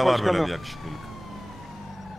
var böyle bir yakışıklılık.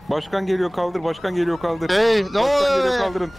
Başkan geliyor kaldır, başkan geliyor kaldır. Hey ne Başkan geliyor oluyor? kaldırın.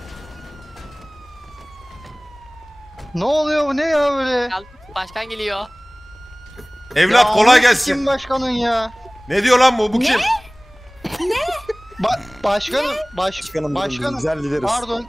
Ne oluyor bu ne ya böyle? Başkan geliyor. Evlat Ya kolay gelsin. Kim başkanın ya? Ne diyor lan bu? Bu kim? Ba başkanım, baş Başkanım, başkanım. güzel dileriz. Pardon.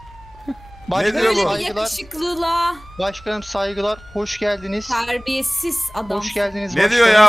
Ne Başkanım diyor bu? Saygılar. yakışıklılığa Başkanım saygılar. Hoş geldiniz. terbiyesiz adam. Hoş geldiniz Ne başkanım. diyor ya?